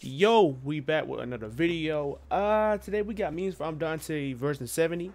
Yo, we back with another video. Uh, today we got memes for ImDontai version 70.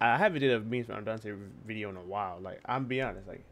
I haven't did a memes for ImDontai video in a while. Like, I'm be honest, like,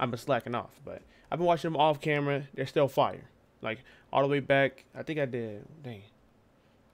I've been slacking off, but I've been watching them off camera. They're still fire. Like, all the way back, I think I did, dang.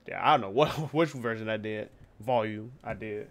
Yeah, I don't know what which version I did, volume I did.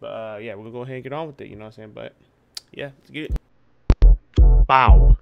But, uh, yeah, gonna go ahead and get on with it, you know what I'm saying? But, yeah, let's get it. Bow.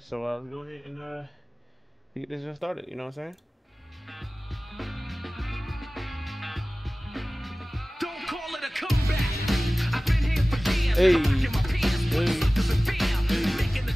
So uh, let's go ahead and uh, get this just started. You know what I'm saying? Don't call it a comeback. I've been here for years. Hey. Rocking my pants, Hey. motherfuckers in the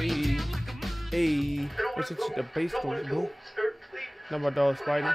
Hey, like a mother- hey, what's it? The bass boo. Not my dog Spidey.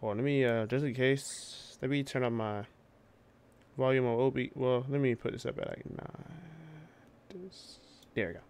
Hold on, let me uh, just in case, let me turn up my volume on OB. Well, let me put this up at like nine. This, there we go.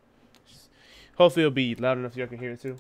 Hopefully it'll be loud enough so y'all can hear it too.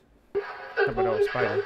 Not my dog Spidey.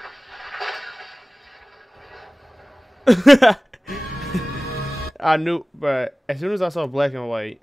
I knew, but as soon as I saw black and white,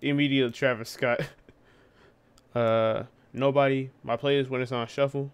immediately Travis Scott. Uh, nobody. My playlist when it's on shuffle.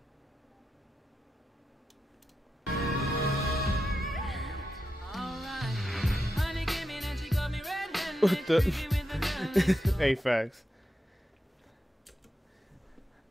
What the? hey, facts.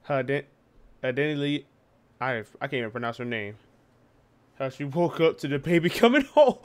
Her Danny I I can't even pronounce her name. How she woke up to the baby coming home.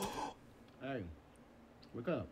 Hey, wake up.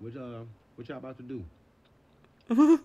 What uh, what y'all about to do?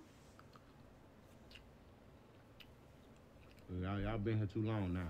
y'all, y'all been here too long now.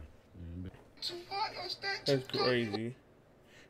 That's crazy.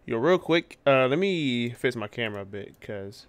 Yo, real quick, uh, let me fix my camera a bit, cause.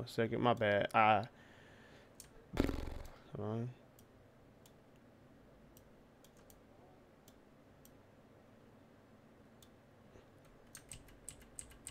One second, my bad. I. Hold on.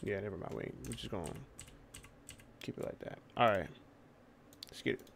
Yeah, never mind. Wait, we're just gonna keep it like that. All right, let's get it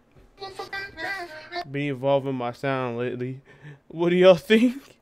been evolving my sound lately. What do y'all think?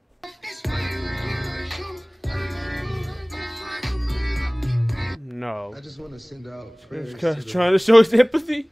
No. I just want to send out prayers to the, trying to show his empathy.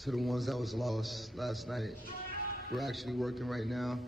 to the ones that was lost last night. We're actually working right now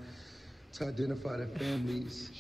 to identify the families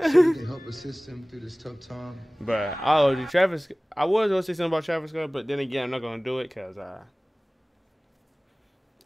so we can help assist them through this tough time. But oh, the Travis. I was gonna say something about Travis Scott, but then again, I'm not gonna do it because uh,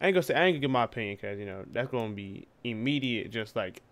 I ain't gonna say I ain't gonna give my opinion because you know that's gonna be immediate, just like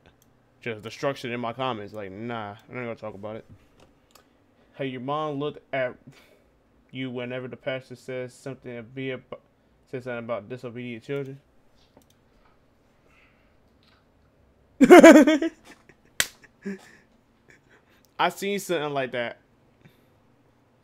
just destruction in my comments. Like, nah, I'm not gonna talk about it. How your mom looked at you whenever the pastor says something be about, says something about disobedient children. I seen something like that.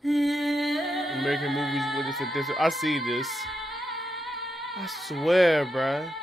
American movies with this. I see this. I swear, bruh.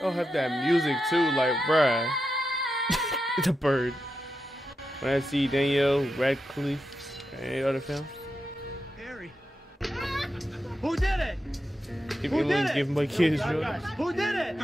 Don't have that music too, like, bruh. the bird. When I see Daniel Radcliffe, any other film, Harry. Who did it? if Who did it? give my kids joy. Who did it?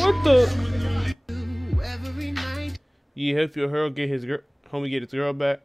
What the? You help your hero get his girl, homie get his girl back.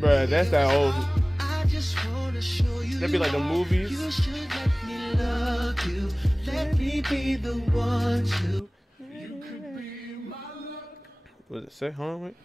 Bruh, that's that old. I just wanna show you. That'd be like the movies. You should let me love you. Let me be the one to. What does it say? Hold on, wait.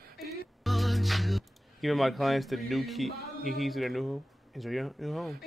Giving my clients the new key, key keys to their new home. Enjoy your new home.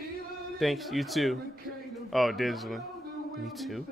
Thanks, you too. Oh, this one. Me too.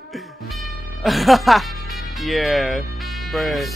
yeah, but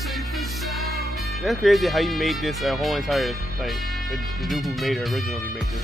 that's crazy how you made this a whole entire like the, the dude who made it originally made this.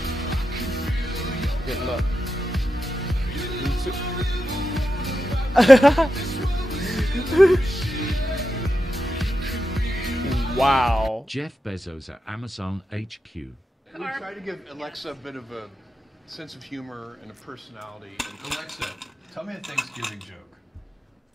Good luck. Wow. Jeff Bezos at Amazon HQ. We tried to give Alexa a bit of a sense of humor and a personality. And Alexa, tell me a Thanksgiving joke.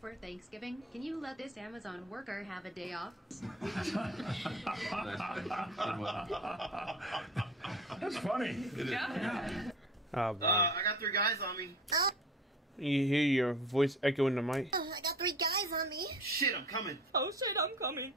For Thanksgiving, can you let this Amazon worker have a day off? That's funny. Oh, bro. Uh, I got three guys on me. you hear your voice echo in the mic? I got three guys on me. Shit, I'm coming. Oh shit, I'm coming.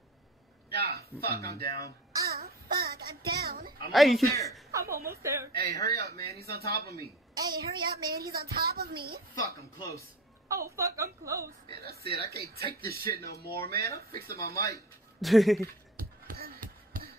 Ah, fuck, I'm down. Ah, fuck, I'm down. I'm Hey. almost there. I'm almost there. Hey, hurry up, man. He's on top of me. Hey, hurry up, man. He's on top of me. Fuck, I'm close. Oh fuck, I'm close. Yeah, that's it. I can't take this shit no more, man. I'm fixing my mic.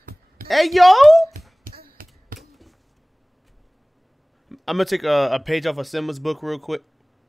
hey, yo! I'm gonna take a, a page off of Simba's book real quick.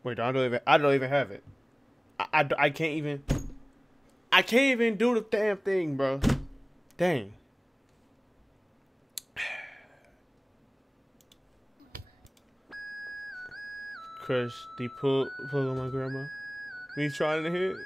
Wait, I don't even. I don't even have it. I, I, I can't even. I can't even do the damn thing, bro. Dang. Crush the pull pull on my grandma. Me trying to hit.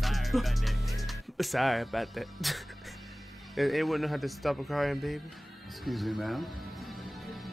Sorry about that. Sorry about that. it, it wouldn't have to stop a crying baby. Excuse me, ma'am.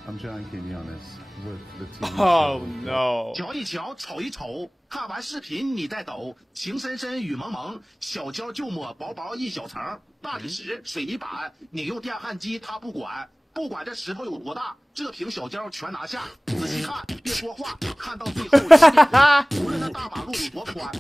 I'm John Quinones with the TV Oh show. no. 瞧一瞧，瞅一瞅，看完视频你再抖，情深深雨蒙蒙，小胶就抹薄薄一小层，大理石、水泥板，你用电焊机他不管， 不管这石头有多大，这瓶小胶全拿下，仔细看，别说话，看到最后一定懂无论那大马路有多宽。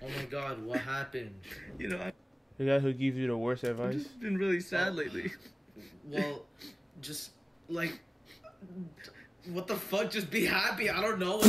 Oh my god, what happened? You know, I've The guy who gives you the worst advice. been really sad lately. Well, just like what the fuck? Just be happy. I don't know.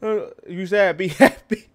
Uh, you said be happy.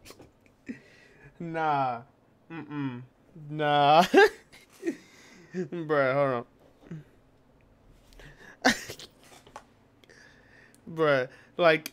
nah. Mm-mm. Nah. Bruh, hold on. Bruh, like,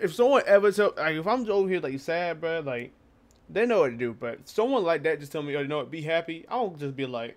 if someone ever tell, like, if I'm over here, like, sad, bruh, like, they know what to do, but someone like that just tell me, oh, you know what, be happy, I'll just be like,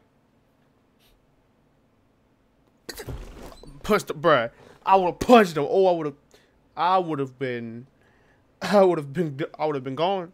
punch the, bruh, I would have punched them, oh, I would have, I would have been, I would have been, I would have been gone.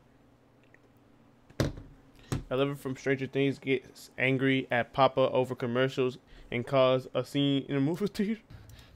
Eleven from Stranger Things gets angry at Papa over commercials and cause a scene in a movie theater.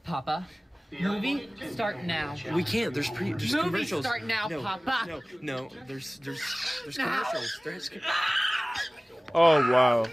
Papa. Movie start now. We can't. There's pre. There's Movie commercials. start now, no, Papa. No, no. There's there's there's Now. commercials. There's. co- Oh wow.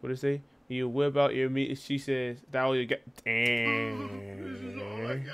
What did it say? You whip out your meat. She says that all you got. Damn.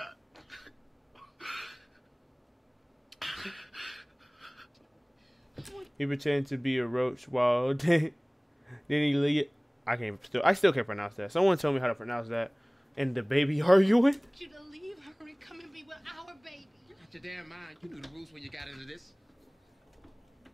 He pretended to be a roach while then, then he leave. I can't still. I still can't pronounce that. Someone tell me how to pronounce that. And the baby arguing. you to leave her and come and be with our baby. You got your damn mind. You knew the rules when you got into this.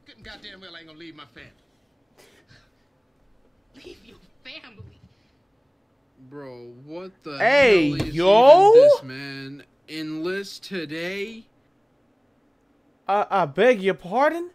Good and goddamn well I ain't gonna leave my family. Leave your family. Bro, what the Hey, hell is yo? even this, man? Enlist today? I I beg your pardon.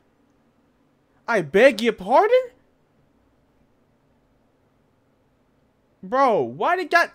I beg your pardon. Bro, why they got?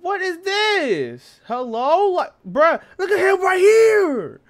What is this? Hello, like, bruh, look at him right here.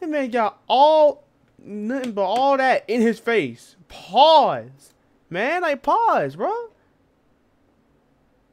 That man got all nothing but all that in his face. Pause, man. Like pause, bro.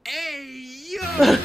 Hey, yo!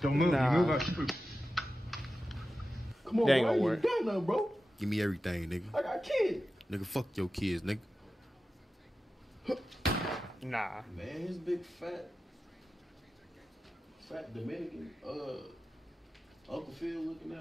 Don't move. Nah. You move out. Shoot. Come on, That ain't bro. I gonna ain't work. even got nothing, bro. Give me everything, nigga. I got kids. Nigga, fuck your kids, nigga. Nah. Man, his big fat, fat Dominican, uh, Uncle Phil looking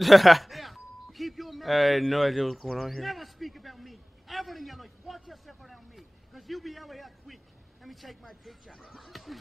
at. Keep your mouth I had no idea what's going on here. Never speak about me. Ever in your life. Watch yourself around me. Because you'll be out here quick. Let me take my picture.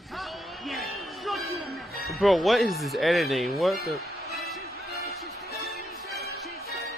Huh? Yeah. Shut your mouth. Bro, what is this editing? What the?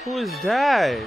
Who is that?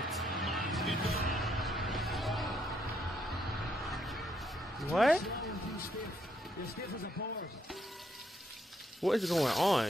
What? What is going on?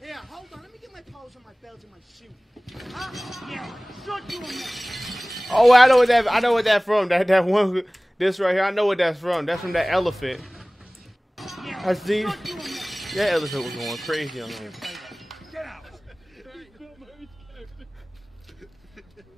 Here, hold on. Let me get my clothes and my belt and my shoe. Yeah, you. Oh, I know what that. I know what that from. That that one. This right here. I know what that's from. That's from that elephant. I see. That elephant was going crazy on him.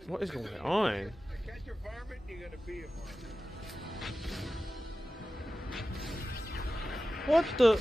What is going on? Catch a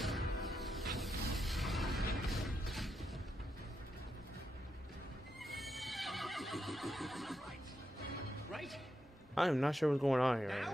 I am not sure what's going on here. right now.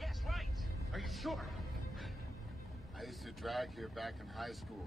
Yes, right. Are you sure? I used to drag here back in high school.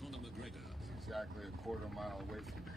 Conor McGregor. It's exactly a quarter mile away from me.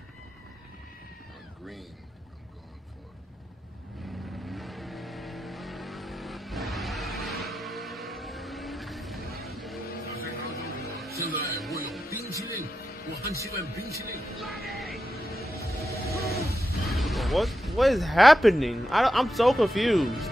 On green, I'm going for. 现在我有冰淇淋，我很喜欢冰淇淋。 What what is happening? I, I'm so confused.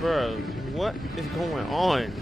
Bro, what is going on?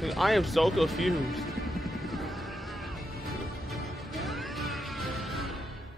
Like, I am so confused.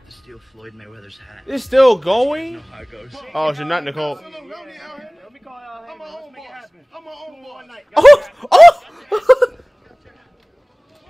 Steal Floyd Mayweather's hat. It's still going? You know oh, oh, it. Oh, she's not Nicole. Let me call out. I'm my own boss. I'm my own boss. Oh! Oh!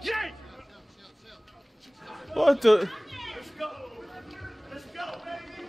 Jay! What the? Let's go. Let's go, baby.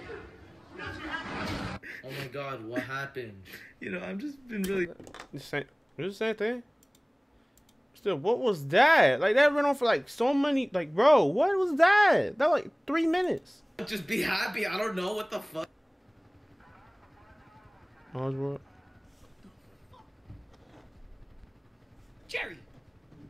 Oh my god, what happened? You know, I've just been really. The same, it's the same thing. Still, what was that? Like that went on for like so many. Like, bro, what was that? That was like three minutes. Just be happy. I don't know what the fuck. Oswald. Jerry,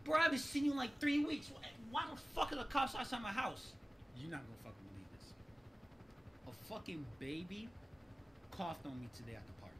bro, I haven't seen you in like three weeks. Why- Why the fuck are the cops outside my house? You're not gonna fucking believe this. A fucking baby coughed on me today at the park.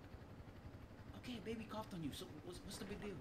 Okay, baby coughed on you. So what's, what's the big deal?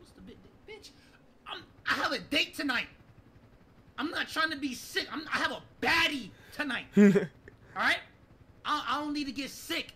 What's the big deal? Bitch, I'm, I have a date tonight. I'm not trying to be sick. I'm, I have a baddie tonight. All right? I, I don't need to get sick.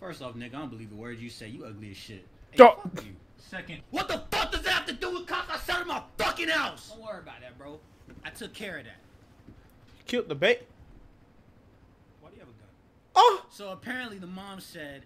First off, nigga, I don't believe the words you say. You ugly as shit. Hey, fuck you. Second, what the fuck does that have to do with cops outside of my fucking house? Don't worry about that, bro. I took care of that. Killed the bait. Why do you have a gun? Oh! So apparently the mom said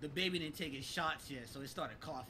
the baby didn't take his shots yet, so it started coughing.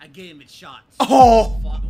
I gave him his shots. Oh! Fuck,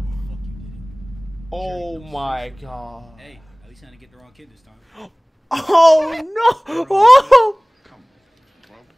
Oh my god. Hey, at least I didn't get the wrong kid this time. Oh no! Oh!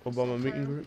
Obama meeting group.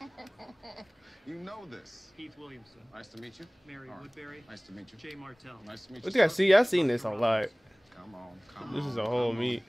You know this. Keith Williamson. Nice to meet you. Mary All right. Woodbury. Nice to meet you. Jay Martell. Nice to meet you. What think I see? I've seen this a lot. Come on, come This is a whole meet.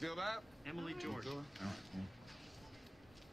Feel that? Emily George. All right.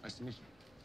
Nice to meet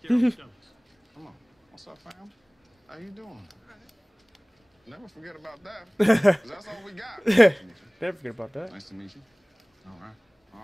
you. Daryl Stokes. Come on. What's up, fam? How you doing? Never forget about that. that's all we got. Nice to meet you. Never forget about that. Nice to meet you. All right. Oh,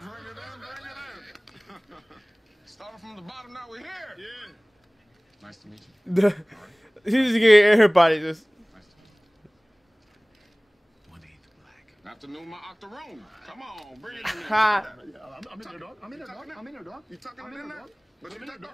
bring it in, bring it in. Started from the bottom, now we're here. Yeah. Nice to meet you. He just get everybody just. Afternoon, my octoroon. Come on, bring it in there. Ha. Yeah, I'm, I'm in there, dog. I'm in there, dog. I'm in there, dog. You tucking it in there? But you tuck, dog.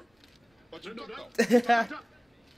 But you tuck, dog.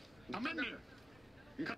I'm in there.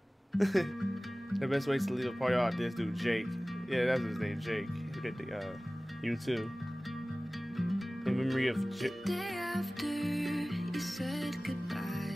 the best way to leave a party off this dude, Jake. Yeah, that's his name, Jake. He did the uh, you too. In memory of Jake.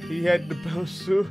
He had the bounce too.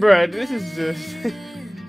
Bruh, this is just.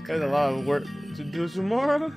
There's a lot of work to do tomorrow.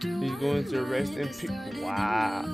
He's going to rest in peace. Wow.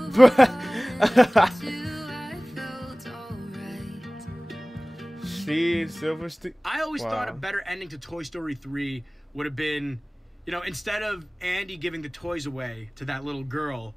Speed, Silverstein. I always thought a better ending to Toy Story 3 would have been, you know, instead of Andy giving the toys away to that little girl,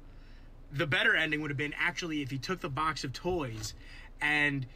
the better ending would have been actually if he took the box of toys and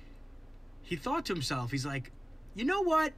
he thought to himself, he's like, you know what?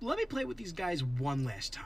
Let me play with these guys one last time.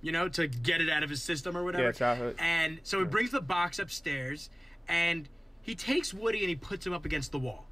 You know, to get it out of his system or whatever. Yeah, childhood. And so he brings the box upstairs and he takes Woody and he puts him up against the wall.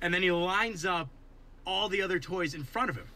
And then he lines up all the other toys in front of him.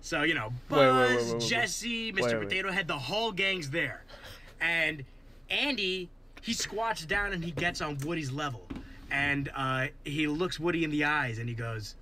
So, you know, Buzz, wait, wait, wait. Jessie, Mr. Potato Head, the whole gang's there. And Andy, he squats down and he gets on Woody's level. and uh, he looks Woody in the eyes and he goes,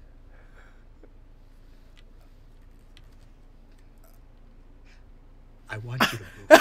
"I want you to move."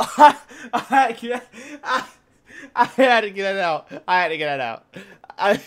I, I, I, I had to get it out. I had to get it out. I,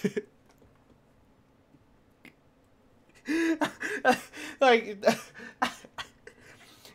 like,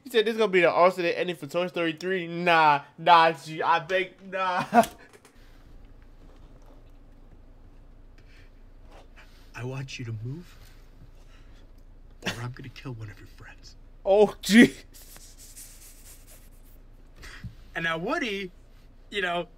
he said this is gonna be the alternate ending for Toy Story 3. Nah, nah, G, I beg, nah. I want you to move, or I'm gonna kill one of your friends. Oh, gee. And now Woody, you know,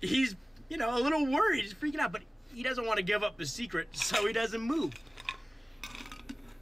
he's you know a little worried, he's freaking out, but he doesn't want to give up the secret, so he doesn't move.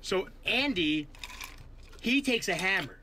So Andy, he takes a hammer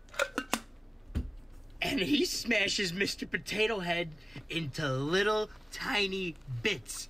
and he smashes Mr. Potato Head into little tiny bits,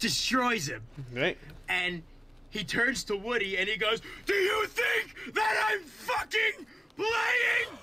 destroys him. Right. And he turns to Woody and he goes, "Do you think that I'm fucking playing?"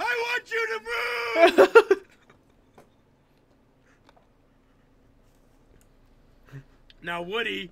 I want you to move! now, Woody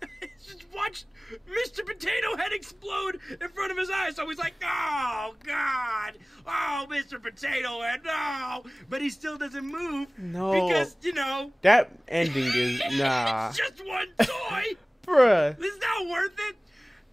just watched Mr. Potato Head explode in front of his eyes. So he's like, oh, God. Oh, Mr. Potato Head, no. But he still doesn't move. No. Because, you know, That ending is, nah. it's just one toy. Bruh. It's not worth it.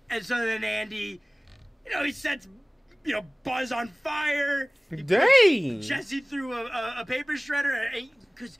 And so then Andy, you know, he sets, you know, Buzz on fire. Dang. Jessie through a, a, a paper shredder because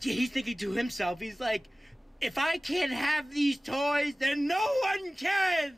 he's thinking to himself, he's like, if I can't have these toys, then no one can.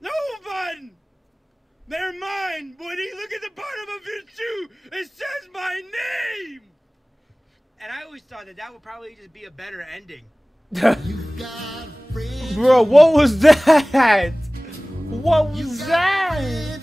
No one. They're mine, Woody. Look at the bottom of your shoe. It says my name. And I always thought that that would probably just be a better ending. Bro, what was that? What was that?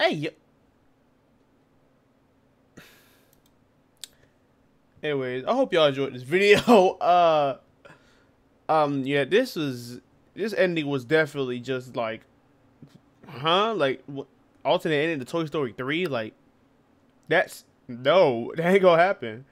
Hey, Anyways, I hope y'all enjoyed this video. Uh, um, yeah, this was this ending was definitely just like, huh? Like, what, alternate ending to Toy Story three? Like, that's no, that ain't gonna happen.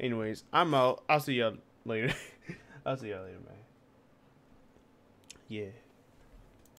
Anyways, I'm out. I'll see y'all later. I'll see y'all later, man. Yeah.